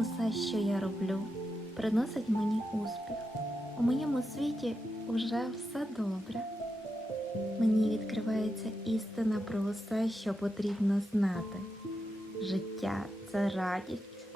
усе, що я роблю, приносить мені успіх. У моєму світі вже все добре. Мені відкривається істина про усе, що потрібно знати. Життя це радість,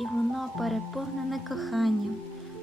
і воно переповнене коханням.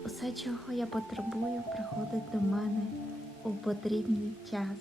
Усе, чого я потребую, приходить до мене у потрібний час.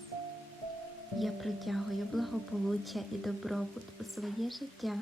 Я притягую благополуччя і добробут у своє життя.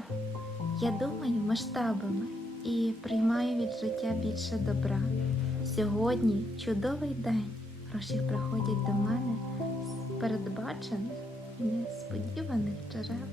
Я думаю масштабами і приймаю від життя більше добра. Сьогодні чудовий день. Гроші приходять до мене з передбачених і несподіваних джерел.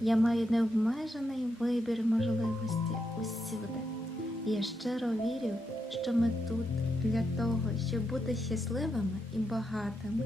Я маю необмежений вибір можливості усюди. Я щиро вірю, що ми тут для того, щоб бути щасливими і багатими.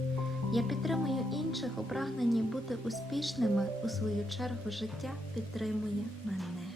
Я підтримую інших у прагненні бути успішними у свою чергу життя підтримує мене.